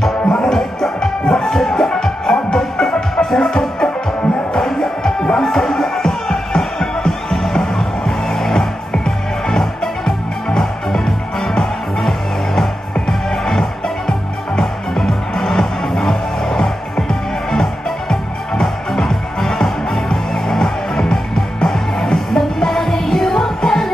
Rusher, heartbreaker, chance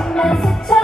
Nice to